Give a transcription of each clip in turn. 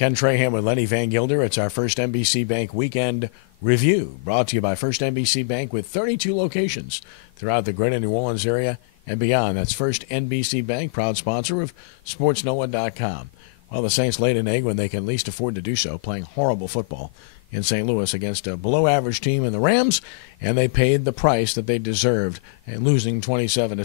Ken Trahan with Lenny Vangilder. It's our first NBC Bank weekend review brought to you by First NBC Bank with 32 locations throughout the greater New Orleans area and beyond. That's First NBC Bank, proud sponsor of SportsNola.com. Well, the Saints laid an egg when they can least afford to do so, playing horrible football in St. Louis against a below average team in the Rams, and they paid the price that they deserved, losing 27 to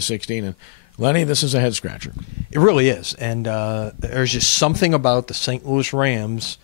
16. And Lenny, this is a head scratcher. It really is, and uh, there's just something about the St. Louis Rams.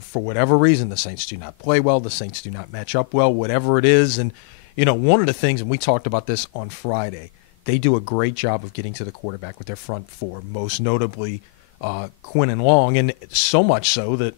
For whatever reason, the Saints do not play well. The Saints do not match up well. Whatever it is, and you know, one of the things, and we talked about this on Friday. They do a great job of getting to the quarterback with their front four, most notably uh, Quinn and Long, and so much so that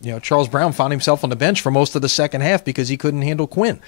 you know Charles Brown found himself on the bench for most of the second half because he couldn't handle Quinn,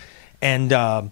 and. Uh,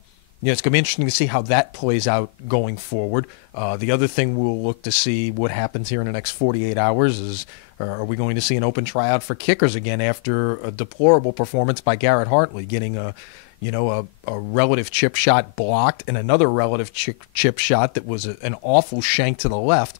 you know, it's going to be interesting to see how that plays out going forward. Uh, the other thing we'll look to see what happens here in the next 48 hours is are we going to see an open tryout for kickers again after a deplorable performance by Garrett Hartley, getting a you know a, a relative chip shot blocked and another relative chip, chip shot that was a, an awful shank to the left.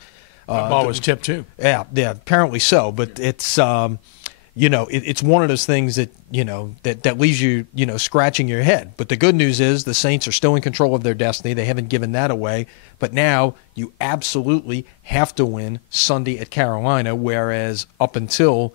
Uh, ball was tipped too. Yeah, yeah, apparently so. But it's um, you know, it, it's one of those things that you know that that leaves you you know scratching your head. But the good news is the Saints are still in control of their destiny. They haven't given that away. But now you absolutely have to win Sunday at Carolina, whereas up until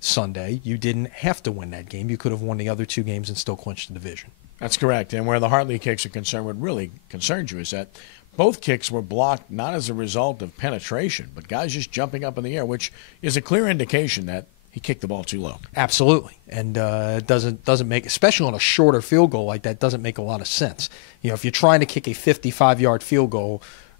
Sunday you didn't have to win that game. You could have won the other two games and still clinched the division. That's correct. And where the Hartley kicks are concerned, what really concerns you is that both kicks were blocked not as a result of penetration, but guys just jumping up in the air, which is a clear indication that he kicked the ball too low. Absolutely, and uh, it doesn't doesn't make, especially on a shorter field goal like that, doesn't make a lot of sense. You know, if you're trying to kick a 55 yard field goal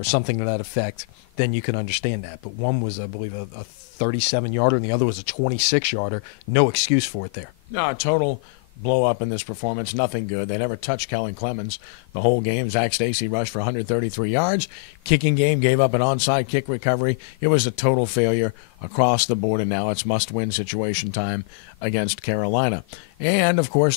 or something to that effect, then you can understand that. But one was, I believe, a, a 37 yarder, and the other was a 26 yarder. No excuse for it there. No, total blow up in this performance. Nothing good. They never touched Kellen Clemens the whole game. Zac Stacy rushed for 133 yards. Kicking game gave up an onside kick recovery. It was a total failure across the board, and now it's must win situation time against Carolina. And, of course,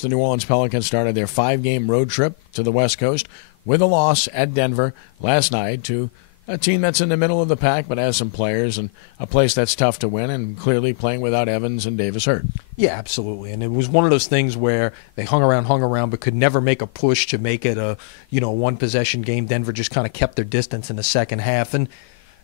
the New Orleans Pelicans started their five game road trip to the West Coast with a loss at Denver last night to a team that's in the middle of the pack but has some players and a place that's tough to win and clearly playing without Evans and Davis hurt. Yeah, absolutely. And it was one of those things where they hung around, hung around, but could never make a push to make it a you know one possession game. Denver just kind of kept their distance in the second half and.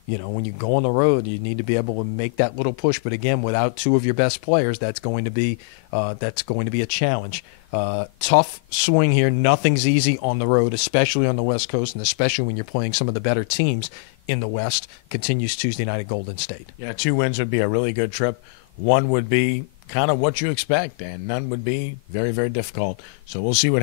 You know, when you go on the road, you need to be able to make that little push. But again, without two of your best players, that's going to be uh, that's going to be a challenge. Uh, tough swing here. Nothing's easy on the road, especially on the West Coast, and especially when you're playing some of the better teams in the West. Continues Tuesday night at Golden State. Yeah, two wins would be a really good trip. One would be kind of what you expect, and none would be very, very difficult. So we'll see what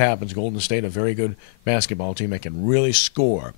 happens. Golden State, a very good basketball team that can really score.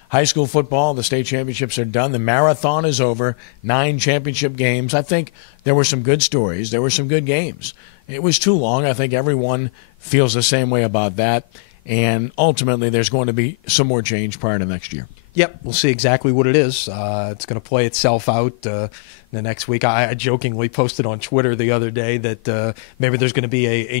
High school football, the state championships are done. The marathon is over. Nine championship games. I think there were some good stories. There were some good games. It was too long. I think everyone feels the same way about that. And ultimately, there's going to be some more change prior to next year. Yep, we'll see exactly what it is. Uh, it's going to play itself out. Uh, the next week. I, I, jokingly posted on Twitter the other day that uh, maybe there's going to be a, a,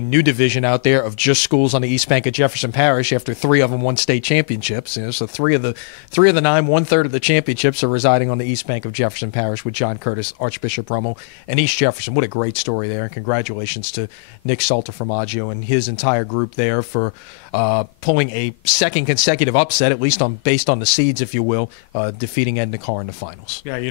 new division out there of just schools on the East Bank of Jefferson Parish after three of them won state championships. You know, so three of the three of the nine, one third of the championships are residing on the East Bank of Jefferson Parish with John Curtis, Archbishop Rummel, and East Jefferson. What a great story there! And congratulations to Nick Saltaformaggio and his entire group there for uh, pulling a second consecutive upset, at least on based on the seeds, if you will, uh, defeating Edna Karr in the finals. Yeah, you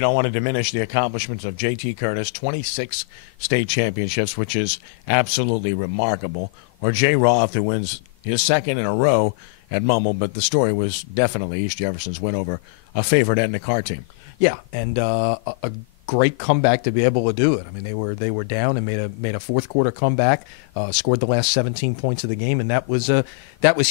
don't want to diminish the accomplishment accomplishments of J.T. Curtis 26 state championships, which is absolutely remarkable, or Jay Roth, who wins his second in a row at Rummel, but the story was definitely East Jefferson's win over a favorite Edna Karr team. Yeah, and uh, a great comeback to be able to do it. I mean, they were they were down and made a made a fourth quarter comeback, uh, scored the last 17 points of the game, and that was uh, that was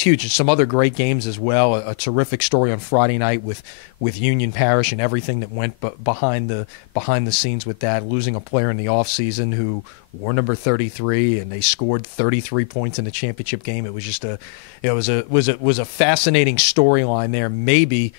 huge. And some other great games as well. A, a, terrific story on Friday night with with Union Parish and everything that went b- behind the behind the scenes with that. Losing a player in the offseason who wore number 33 and they scored 33 points in the championship game. It was just a it was a was a was a fascinating storyline there. Maybe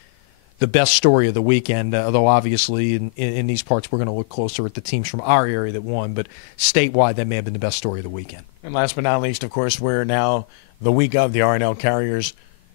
the best story of the weekend. Uh, although obviously in, in, these parts we're going to look closer at the teams from our area that won, but statewide that may have been the best story of the weekend. And last but not least, of course, we're now the week of the R+L Carriers.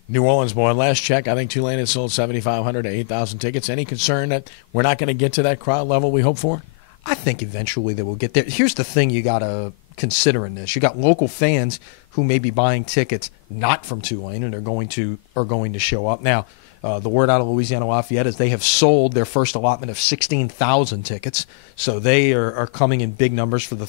New Orleans boy. Last check, I think Tulane had sold 7,500 to 8,000 tickets. Any concern that we're not going to get to that crowd level we hope for? I think eventually they will get there. Here's the thing you got to consider in this: you got local fans who may be buying tickets not from Tulane and are going to are going to show up now. Uh, the word out of Louisiana Lafayette is they have sold their first allotment of 16,000 tickets. So they are, are coming in big numbers for the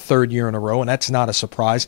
third year in a row, and that's not a surprise.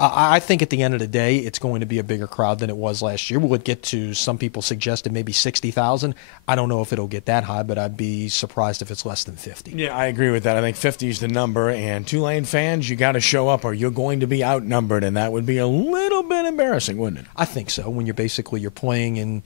I think at the end of the day, it's going to be a bigger crowd than it was last year. Will it get to some people suggested maybe 60,000? I don't know if it'll get that high, but I'd be surprised if it's less than 50. Yeah, I agree with that. I think 50 is the number. And Tulane fans, you got to show up or you're going to be outnumbered. And that would be a little bit embarrassing, wouldn't it? I think so. When you're basically you're playing in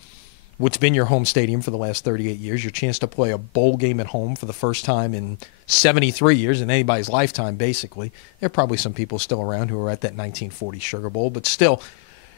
what's been your home stadium for the last 38 years, your chance to play a bowl game at home for the first time in 73 years in anybody's lifetime, basically. There are probably some people still around who are at that 1940 Sugar Bowl, but still,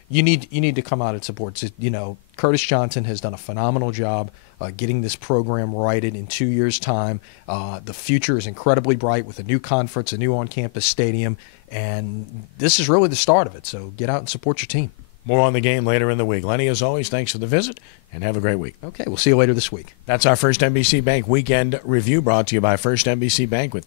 you need you need to come out and support. You know, Curtis Johnson has done a phenomenal job uh, getting this program righted in two years' time. Uh, the future is incredibly bright with a new conference, a new on-campus stadium, and this is really the start of it. So get out and support your team. More on the game later in the week. Lenny, as always, thanks for the visit and have a great week. Okay, we'll see you later this week. That's our First NBC Bank weekend review brought to you by First NBC Bank with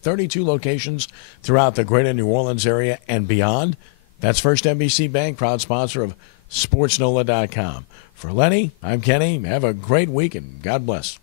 32 locations throughout the greater New Orleans area and beyond. That's First NBC Bank, proud sponsor of SportsNola.com. For Lenny, I'm Kenny. Have a great week and God bless.